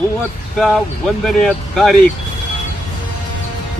ಮೂವತ್ತ ಒಂದನೆಯ ತಾರೀಖು.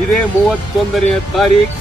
ಇದೇ ಮೂವತ್ತೊಂದನೆಯ ತಾರೀಖು.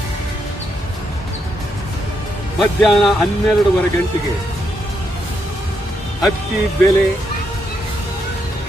ಮಧ್ಯಾಹ್ನ ಹನ್ನೆರಡೂವರೆ ಗಂಟೆಗೆ ಹತ್ತಿ ಬೆಲೆ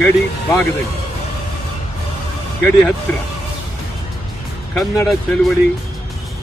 ಗಡಿ ಭಾಗದಲ್ಲಿ. ಗಡಿ ಹತ್ತಿರ ಕನ್ನಡ ಚಳುವಳಿ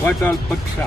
ವಾಟಾಳ್ ಪಕ್ಷ.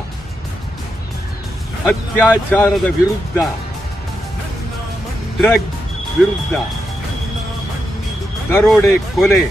ಅತ್ಯಾಚಾರದ ವಿರುದ್ಧ, ಡ್ರಗ್ ವಿರುದ್ಧ. ದರೋಡೆ ಕೊಲೆ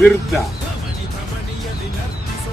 ವಿರುದ್ಧ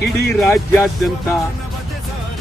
ಇಡೀ ರಾಜ್ಯಾದ್ಯಂತ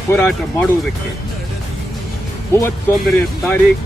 ಹೋರಾಟ ಮಾಡುವುದಕ್ಕೆ ಮೂವತ್ತೊಂದನೇ ತಾರೀಖು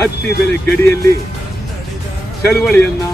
ಹತ್ತಿ ಬೆಲೆ ಗಡಿಯಲ್ಲಿ ಚಳುವಳಿಯನ್ನ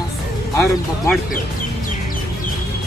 ಆರಂಭ ಮಾಡ್ತೇವೆ.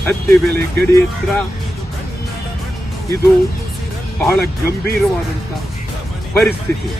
ಹತ್ತಿ ಬೆಲೆ ಗಡಿ ಹತ್ರ ಇದು ಬಹಳ ಗಂಭೀರವಾದಂಥ ಪರಿಸ್ಥಿತಿ.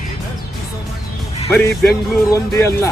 ಬರೀ ಬೆಂಗಳೂರು ಒಂದೇ ಅಲ್ಲ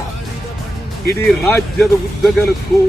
ಇಡೀ ರಾಜ್ಯದ ಉದ್ದಗಲಕ್ಕೂ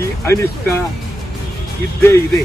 ಈ ಅನಿಷ್ಟ ಇದ್ದೇ ಇದೆ.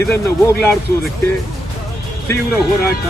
ಇದನ್ನು ಹೋಗ್ಲಾಡಿಸುವುದಕ್ಕೆ ತೀವ್ರ ಹೋರಾಟ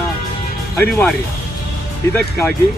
ಅನಿವಾರ್ಯ. ಇದಕ್ಕಾಗಿ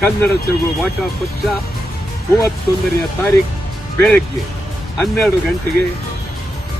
ಕನ್ನಡ ವಾಟಾ ಪಕ್ಷ ಮೂವತ್ತೊಂದನೆಯ ತಾರೀಕು ಬೆಳಗ್ಗೆ ಹನ್ನೆರಡು ಗಂಟೆಗೆ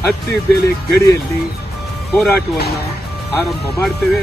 ಹತ್ತಿ ಬೆಲೆ ಗಡಿಯಲ್ಲಿ ಹೋರಾಟವನ್ನು ಆರಂಭ ಮಾಡ್ತೇವೆ.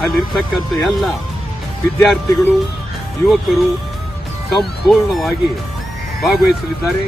ಅಲ್ಲಿರ್ತಕ್ಕಂಥ ಎಲ್ಲ ವಿದ್ಯಾರ್ಥಿಗಳು, ಯುವಕರು ಸಂಪೂರ್ಣವಾಗಿ ಭಾಗವಹಿಸಲಿದ್ದಾರೆ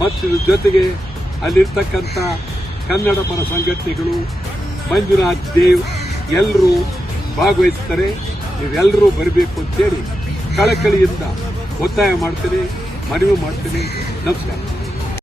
ಮತ್ತು ಇದ್ರ ಜೊತೆಗೆ ಅಲ್ಲಿರ್ತಕ್ಕಂಥ ಕನ್ನಡ ಪರ ಸಂಘಟನೆಗಳು ಮಂಜುನಾಥ್ ದೇವ್ ಎಲ್ಲರೂ ಭಾಗವಹಿಸ್ತಾರೆ. ನೀವೆಲ್ಲರೂ ಬರಬೇಕು ಅಂತೇಳಿ ಕಳಕಳಿಯಿಂದ ಒತ್ತಾಯ ಮಾಡ್ತೇನೆ, ಮನವಿ ಮಾಡ್ತೇನೆ. ನಮಸ್ಕಾರ.